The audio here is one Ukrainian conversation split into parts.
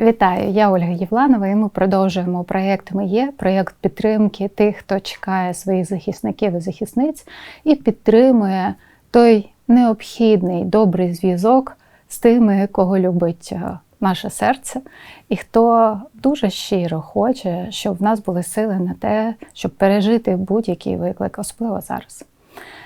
Вітаю, я Ольга Євланова, і ми продовжуємо проєкт Ми є, проєкт підтримки тих, хто чекає своїх захисників і захисниць, і підтримує той необхідний добрий зв'язок з тими, кого любить е, наше серце, і хто дуже щиро хоче, щоб в нас були сили на те, щоб пережити будь-який виклик, особливо зараз.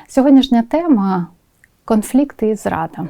Сьогоднішня тема конфлікти і зрада.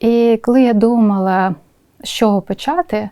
І коли я думала, з чого почати,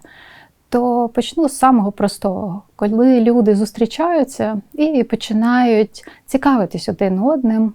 то почну з самого простого, коли люди зустрічаються і починають цікавитись один одним,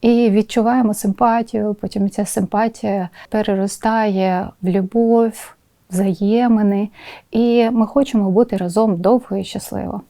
і відчуваємо симпатію, потім ця симпатія переростає в любов, взаємини, і ми хочемо бути разом довго і щасливо.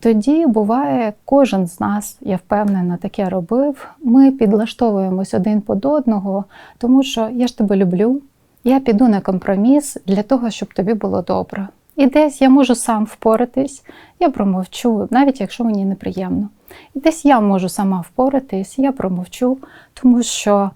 Тоді буває, кожен з нас, я впевнена, таке робив. Ми підлаштовуємось один під одного, тому що я ж тебе люблю, я піду на компроміс для того, щоб тобі було добре. І десь я можу сам впоратись, я промовчу, навіть якщо мені неприємно. І десь я можу сама впоратись, я промовчу, тому що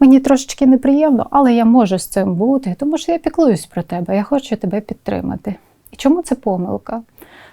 мені трошечки неприємно, але я можу з цим бути, тому що я піклуюсь про тебе, я хочу тебе підтримати. І чому це помилка?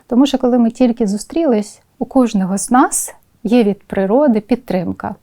Тому що коли ми тільки зустрілись, у кожного з нас є від природи підтримка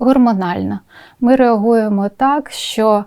гормональна. Ми реагуємо так, що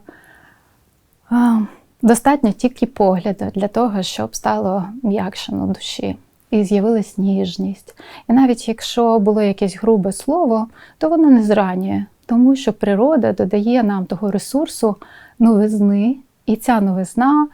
достатньо тільки погляду для того, щоб стало м'якше на душі. І з'явилась ніжність. І навіть якщо було якесь грубе слово, то воно не зранює, тому що природа додає нам того ресурсу новизни, і ця новизна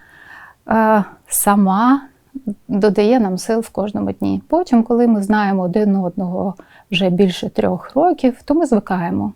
е, сама додає нам сил в кожному дні. Потім, коли ми знаємо один одного вже більше трьох років, то ми звикаємо.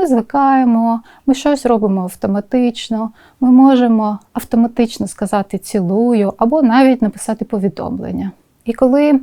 Ми звикаємо, ми щось робимо автоматично, ми можемо автоматично сказати цілую або навіть написати повідомлення. І коли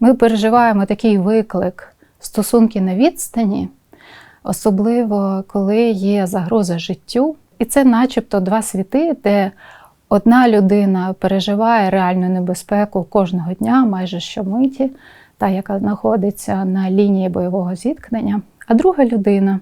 ми переживаємо такий виклик стосунки на відстані, особливо коли є загроза життю, і це начебто два світи, де одна людина переживає реальну небезпеку кожного дня, майже щомиті, та, яка знаходиться на лінії бойового зіткнення, а друга людина,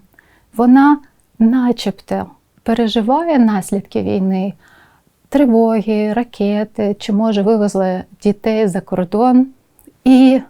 вона начебто переживає наслідки війни, тривоги, ракети, чи, може, вивезли дітей за кордон і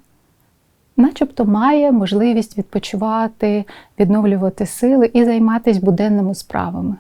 начебто має можливість відпочивати, відновлювати сили і займатися буденними справами.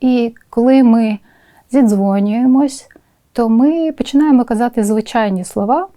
І коли ми зідзвонюємось, то ми починаємо казати звичайні слова.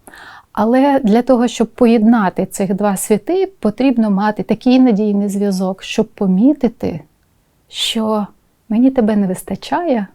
Але для того, щоб поєднати цих два світи, потрібно мати такий надійний зв'язок, щоб помітити, що мені тебе не вистачає,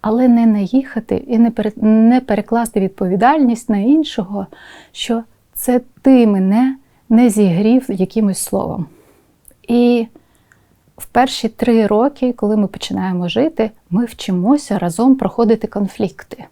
але не наїхати і не перекласти відповідальність на іншого, що це ти мене не зігрів якимось словом. І в перші три роки, коли ми починаємо жити, ми вчимося разом проходити конфлікти.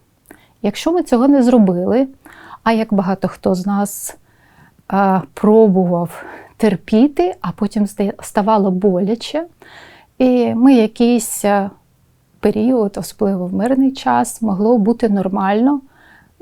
Якщо ми цього не зробили, а як багато хто з нас а, пробував терпіти, а потім ставало боляче, і ми якийсь період, особливо в мирний час, могло бути нормально,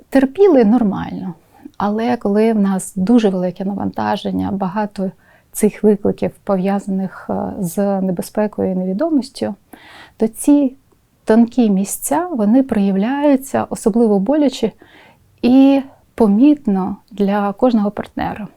терпіли нормально. Але коли в нас дуже велике навантаження, багато цих викликів, пов'язаних е, з небезпекою і невідомістю, то ці тонкі місця вони проявляються особливо боляче і помітно для кожного партнера.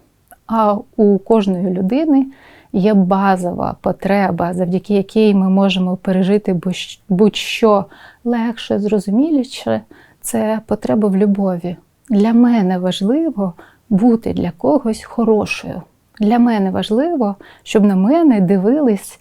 А у кожної людини є базова потреба, завдяки якій ми можемо пережити будь-що легше, зрозуміліше, це потреба в любові. Для мене важливо бути для когось хорошою. Для мене важливо, щоб на мене дивились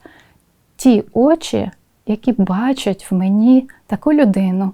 ті очі, які бачать в мені таку людину,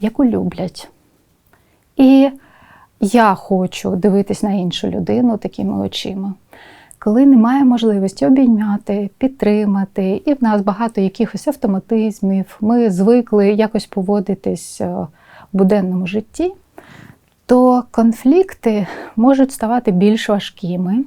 яку люблять. І я хочу дивитись на іншу людину такими очима. Коли немає можливості обійняти, підтримати, і в нас багато якихось автоматизмів, ми звикли якось поводитись е, в буденному житті, то конфлікти можуть ставати більш важкими.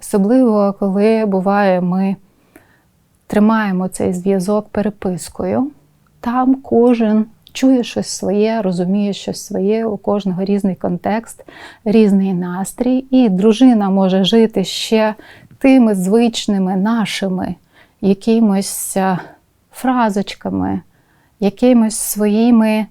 Особливо, коли буває, ми тримаємо цей зв'язок перепискою. Там кожен чує щось своє, розуміє щось своє, у кожного різний контекст, різний настрій, і дружина може жити ще тими звичними нашими якимось фразочками, якимось своїми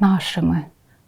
нашими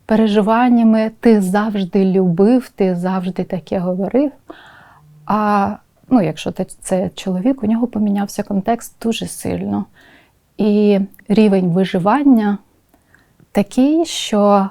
переживаннями, ти завжди любив, ти завжди таке говорив. А ну, якщо це чоловік, у нього помінявся контекст дуже сильно. І рівень виживання такий, що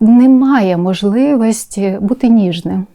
немає можливості бути ніжним.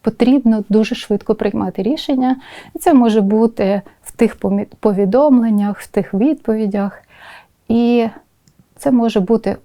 Потрібно дуже швидко приймати рішення. І це може бути в тих повідомленнях, в тих відповідях. І це може бути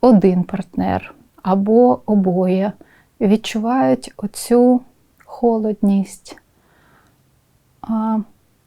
один партнер або обоє відчувають оцю холодність,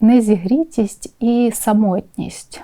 незігрітість і самотність.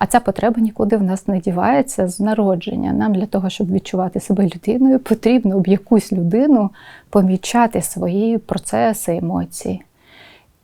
А ця потреба нікуди в нас не дівається з народження. Нам для того, щоб відчувати себе людиною, потрібно об якусь людину помічати свої процеси, емоції.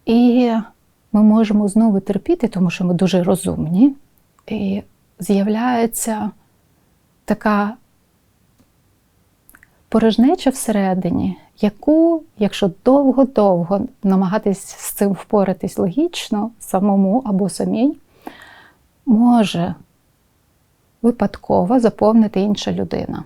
І ми можемо знову терпіти, тому що ми дуже розумні. І з'являється така порожнеча всередині, яку, якщо довго-довго намагатись з цим впоратись логічно, самому або самій, може випадково заповнити інша людина.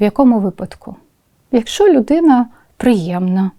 В якому випадку? Якщо людина приємна,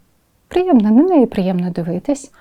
приємна, на неї приємно дивитись,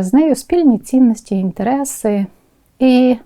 з нею спільні цінності, інтереси, і,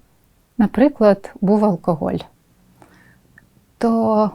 наприклад, був алкоголь, то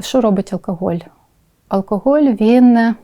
що робить алкоголь? Алкоголь він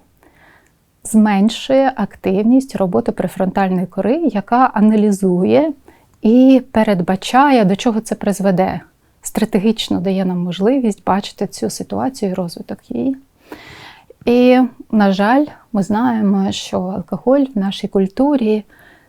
зменшує активність роботи префронтальної кори, яка аналізує і передбачає, до чого це призведе. Стратегічно дає нам можливість бачити цю ситуацію і розвиток її. І, на жаль, ми знаємо, що алкоголь в нашій культурі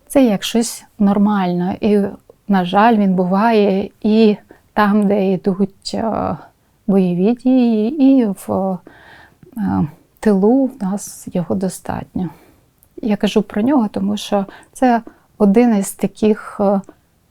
це як щось нормальне. І, на жаль, він буває і там, де йдуть е, бойові дії, і в е, тилу в нас його достатньо. Я кажу про нього, тому що це один із таких е,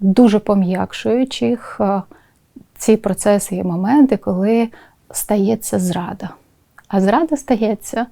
дуже пом'якшуючих е, ці процеси і моменти, коли стається зрада. А зрада стається,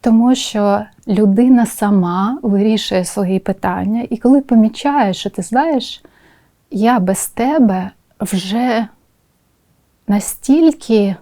тому що людина сама вирішує свої питання, і коли помічає, що ти знаєш, я без тебе вже настільки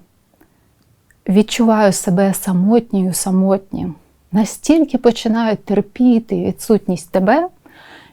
відчуваю себе самотньою, самотнім, настільки починаю терпіти відсутність тебе,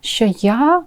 що я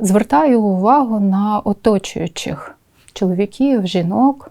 звертаю увагу на оточуючих чоловіків, жінок,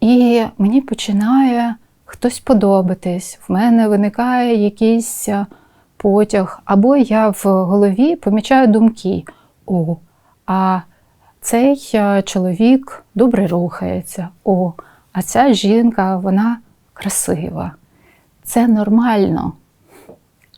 і мені починає хтось подобатись, в мене виникає якийсь потяг, або я в голові помічаю думки. О, а цей чоловік добре рухається. О, а ця жінка, вона красива. Це нормально.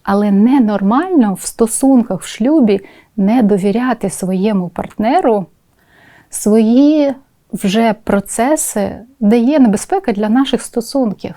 Але ненормально в стосунках в шлюбі не довіряти своєму партнеру свої вже процеси, де є небезпека для наших стосунків.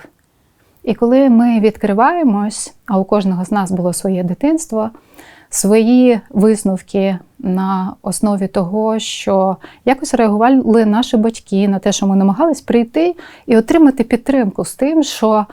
І коли ми відкриваємось, а у кожного з нас було своє дитинство, свої висновки на основі того, що якось реагували наші батьки на те, що ми намагались прийти і отримати підтримку з тим, що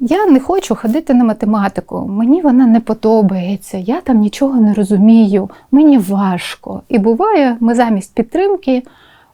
я не хочу ходити на математику, мені вона не подобається, я там нічого не розумію, мені важко. І буває, ми замість підтримки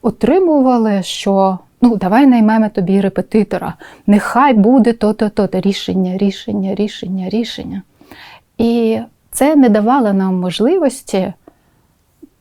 отримували, що ну, давай наймемо тобі репетитора, нехай буде то-то, то-то, рішення, рішення, рішення, рішення. І це не давало нам можливості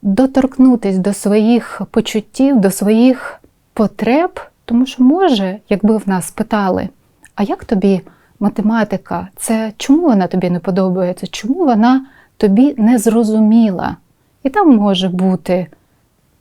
доторкнутися до своїх почуттів, до своїх потреб, тому що, може, якби в нас питали, а як тобі математика? Це чому вона тобі не подобається? Чому вона тобі не зрозуміла? І там може бути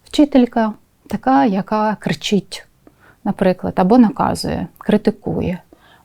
вчителька така, яка кричить, наприклад, або наказує, критикує.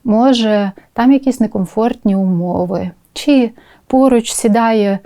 Може, там якісь некомфортні умови, чи поруч сідає е,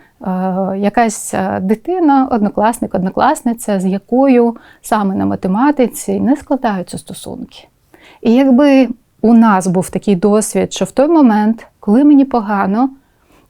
якась е, дитина, однокласник, однокласниця, з якою саме на математиці не складаються стосунки. І якби у нас був такий досвід, що в той момент, коли мені погано,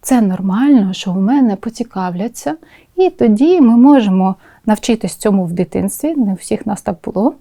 це нормально, що у мене поцікавляться, і тоді ми можемо навчитись цьому в дитинстві, не у всіх нас так було.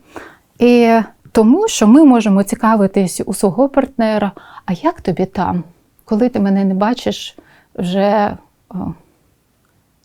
І тому, що ми можемо цікавитись у свого партнера, а як тобі там, коли ти мене не бачиш вже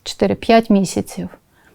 4-5 місяців.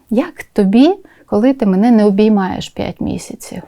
Як тобі, коли ти мене не обіймаєш 5 місяців.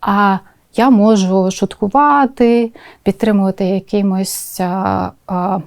А я можу шуткувати, підтримувати якимось а, а,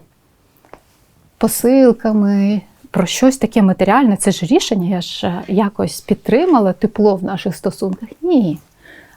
посилками, про щось таке матеріальне. Це ж рішення, я ж якось підтримала тепло в наших стосунках. Ні.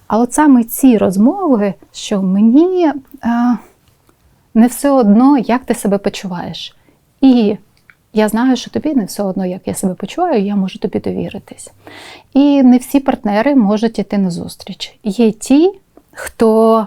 А от саме ці розмови, що мені а, не все одно, як ти себе почуваєш. І я знаю, що тобі не все одно, як я себе почуваю, я можу тобі довіритись. І не всі партнери можуть йти на зустріч. Є ті, хто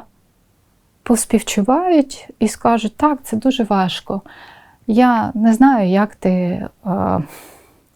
поспівчувають і скажуть, так, це дуже важко. Я не знаю, як ти е,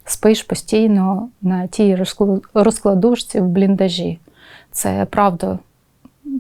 спиш постійно на тій розкладушці в бліндажі. Це правда,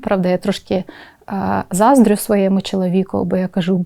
правда, я трошки е, заздрю своєму чоловіку, бо я кажу,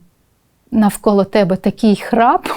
навколо тебе такий храп,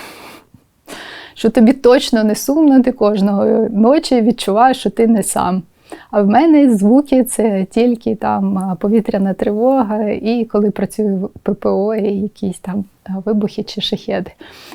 що тобі точно не сумно, ти кожного ночі відчуваєш, що ти не сам. А в мене звуки це тільки там повітряна тривога, і коли працює ППО, і якісь там вибухи чи шахеди.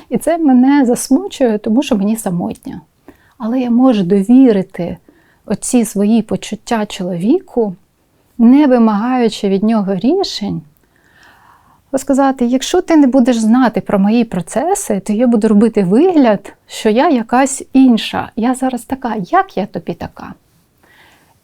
І це мене засмучує, тому що мені самотня. Але я можу довірити оці свої почуття чоловіку, не вимагаючи від нього рішень. Сказати, якщо ти не будеш знати про мої процеси, то я буду робити вигляд, що я якась інша. Я зараз така, як я тобі така?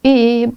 І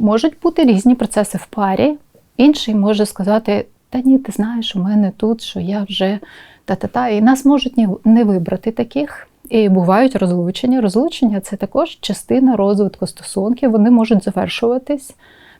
можуть бути різні процеси в парі. Інший може сказати, та ні, ти знаєш, у мене тут, що я вже та-та-та. І нас можуть не вибрати таких. І бувають розлучення. Розлучення це також частина розвитку стосунків, вони можуть завершуватись,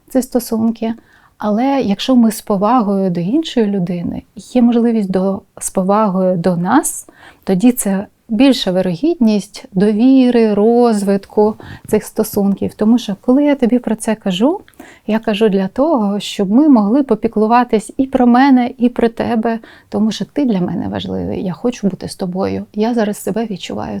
ці стосунки. Але якщо ми з повагою до іншої людини, є можливість до, з повагою до нас, тоді це більша вирогідність довіри, розвитку цих стосунків. Тому що, коли я тобі про це кажу, я кажу для того, щоб ми могли попіклуватись і про мене, і про тебе, тому що ти для мене важливий. Я хочу бути з тобою. Я зараз себе відчуваю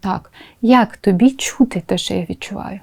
так. Як тобі чути те, що я відчуваю?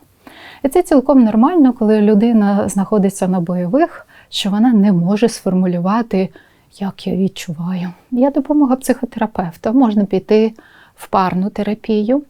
І це цілком нормально, коли людина знаходиться на бойових, що вона не може сформулювати, як я відчуваю. Я допомога психотерапевта, можна піти в парну терапію.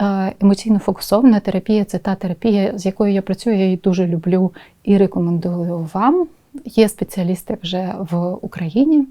Е, емоційно фокусована терапія це та терапія, з якою я працюю, я її дуже люблю і рекомендую вам. Є спеціалісти вже в Україні,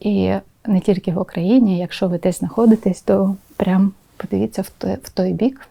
і не тільки в Україні. Якщо ви десь знаходитесь, то прям подивіться в той, в той бік.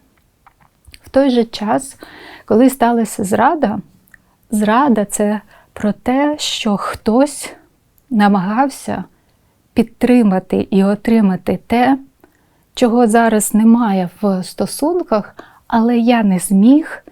В той же час, коли сталася зрада, зрада це про те, що хтось намагався підтримати і отримати те чого зараз немає в стосунках, але я не зміг,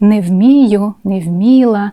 не вмію, не вміла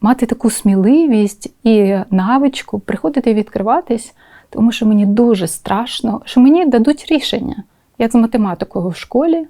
мати таку сміливість і навичку приходити відкриватись, тому що мені дуже страшно, що мені дадуть рішення, як з математикою в школі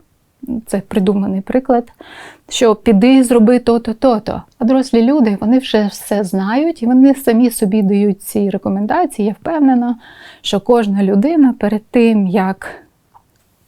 це придуманий приклад, що піди, зроби то-то, то-то. А дорослі люди вони вже все знають і вони самі собі дають ці рекомендації. Я впевнена, що кожна людина перед тим, як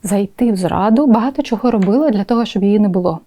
зайти в зраду, багато чого робила для того, щоб її не було.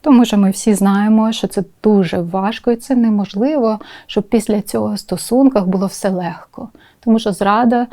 Тому що ми всі знаємо, що це дуже важко і це неможливо, щоб після цього в стосунках було все легко. Тому що зрада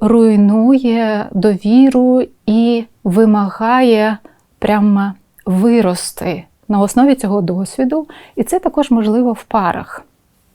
руйнує довіру і вимагає прямо вирости на основі цього досвіду. І це також можливо в парах.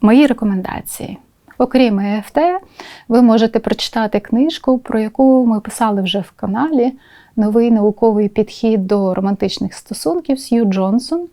Мої рекомендації. Окрім ЕФТ, ви можете прочитати книжку, про яку ми писали вже в каналі. Новий науковий підхід до романтичних стосунків Сью Джонсон.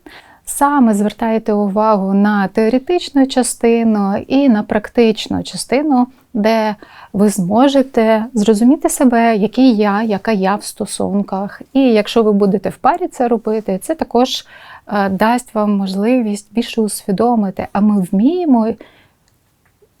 Саме звертаєте увагу на теоретичну частину і на практичну частину, де ви зможете зрозуміти себе, який я, яка я в стосунках. І якщо ви будете в парі це робити, це також е, дасть вам можливість більше усвідомити, а ми вміємо.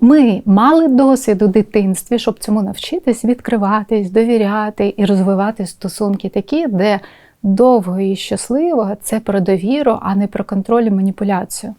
Ми мали досвід у дитинстві, щоб цьому навчитись, відкриватись, довіряти і розвивати стосунки такі, де довго і щасливо це про довіру, а не про контроль і маніпуляцію.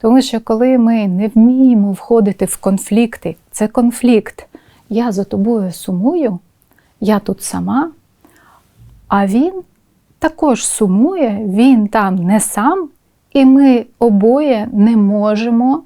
Тому що коли ми не вміємо входити в конфлікти, це конфлікт. Я за тобою сумую, я тут сама, а він також сумує, він там не сам, і ми обоє не можемо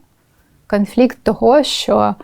конфлікт того, що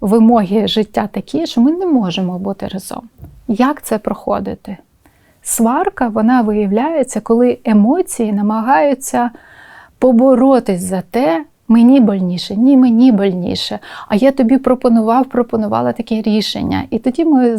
вимоги життя такі, що ми не можемо бути разом. Як це проходити? Сварка вона виявляється, коли емоції намагаються поборотись за те, мені больніше, ні, мені больніше. А я тобі пропонував, пропонувала таке рішення. І тоді ми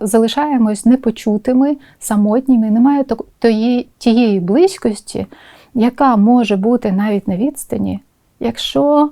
залишаємось непочутими, самотніми, немає тої, тієї близькості, яка може бути навіть на відстані, якщо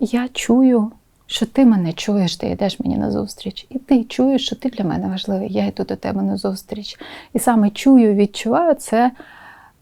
я чую, що ти мене чуєш, ти йдеш мені на зустріч, і ти чуєш, що ти для мене важливий, я йду до тебе на зустріч. І саме чую, відчуваю це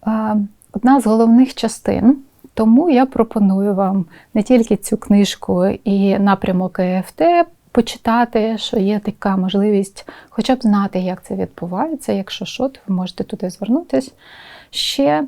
е, одна з головних частин. Тому я пропоную вам не тільки цю книжку і напрямок ЕФТ почитати, що є така можливість, хоча б знати, як це відбувається. Якщо що, то ви можете туди звернутися. Ще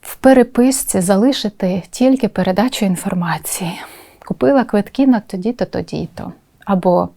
в переписці залишити тільки передачу інформації. Купила квитки на тоді-то, тоді-то. Або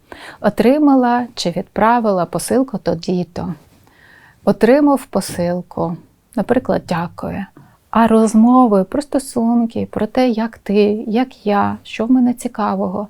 отримала чи відправила посилку тоді-то. Отримав посилку, наприклад, дякую. А розмови про стосунки, про те, як ти, як я, що в мене цікавого,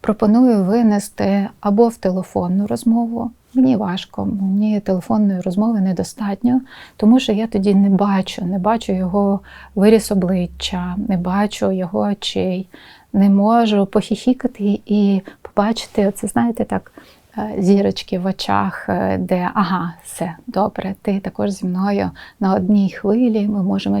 пропоную винести або в телефонну розмову. Мені важко, мені телефонної розмови недостатньо, тому що я тоді не бачу, не бачу його виріс обличчя, не бачу його очей, не можу похіхікати і побачити, оце, знаєте, так, е, зірочки в очах, е, де ага, все добре, ти також зі мною на одній хвилі, ми можемо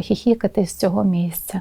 хіхікати з цього місця.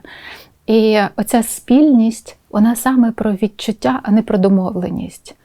І оця спільність, вона саме про відчуття, а не про домовленість.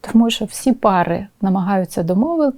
Тому що всі пари намагаються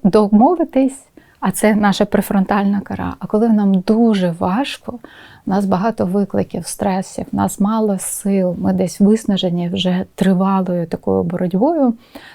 домовитись, а це наша префронтальна кора. А коли нам дуже важко, у нас багато викликів, стресів, у нас мало сил, ми десь виснажені вже тривалою такою боротьбою,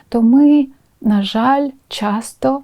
то ми, на жаль, часто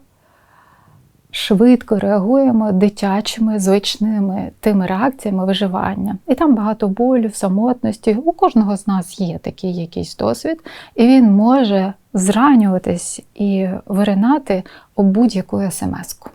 швидко реагуємо дитячими звичними тими реакціями виживання. І там багато болю, самотності. У кожного з нас є такий якийсь досвід, і він може зранюватись і виринати об будь-яку смс-ку.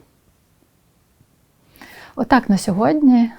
Отак на сьогодні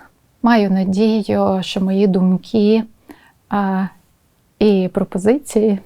маю надію, що мої думки а, і пропозиції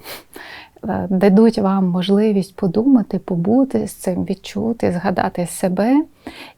дадуть вам можливість подумати, побути з цим, відчути, згадати себе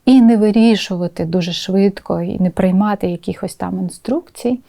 і не вирішувати дуже швидко і не приймати якихось там інструкцій,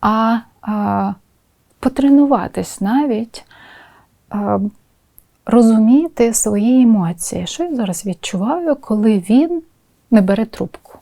а, потренуватись навіть. А, Розуміти свої емоції, що я зараз відчуваю, коли він не бере трубку.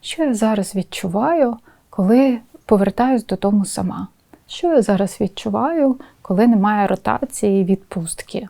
Що я зараз відчуваю, коли повертаюсь додому сама? Що я зараз відчуваю, коли немає ротації відпустки?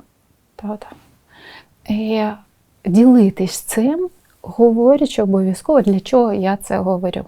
І ділитись цим, говорячи обов'язково, для чого я це говорю.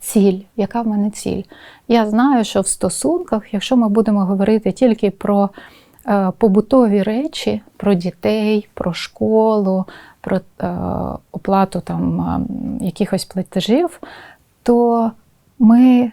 Ціль, яка в мене ціль? Я знаю, що в стосунках, якщо ми будемо говорити тільки про е, побутові речі, про дітей, про школу, про е, оплату там, е, якихось платежів, то ми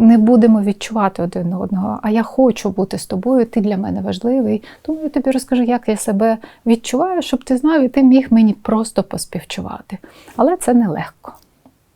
не будемо відчувати один одного. А я хочу бути з тобою, ти для мене важливий. Тому я тобі розкажу, як я себе відчуваю, щоб ти знав, і ти міг мені просто поспівчувати. Але це нелегко.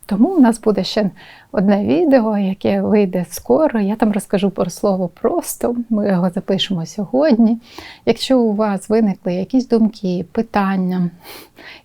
Тому у нас буде ще одне відео, яке вийде скоро. Я там розкажу про слово просто. Ми його запишемо сьогодні. Якщо у вас виникли якісь думки, питання,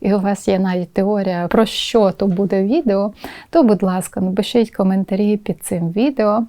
і у вас є навіть теорія, про що то буде відео, то, будь ласка, напишіть коментарі під цим відео.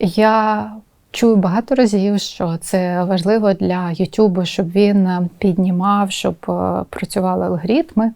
Я чую багато разів, що це важливо для YouTube, щоб він піднімав, щоб е, працювали алгоритми.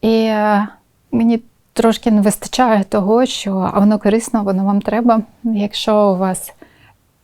І е, мені трошки не вистачає того, що а воно корисно, воно вам треба. Якщо у вас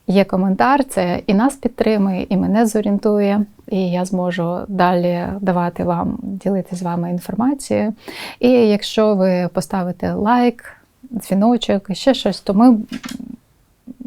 є коментар, це і нас підтримує, і мене зорієнтує, і я зможу далі давати вам, ділитися з вами інформацією. І якщо ви поставите лайк, дзвіночок ще щось, то ми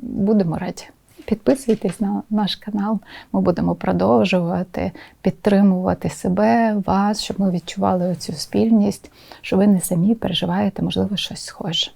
будемо раді. Підписуйтесь на наш канал, ми будемо продовжувати підтримувати себе, вас, щоб ми відчували цю спільність, що ви не самі переживаєте, можливо, щось схоже.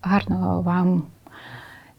Гарного вам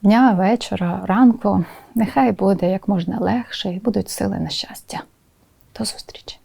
дня, вечора, ранку. Нехай буде як можна легше і будуть сили на щастя. До зустрічі!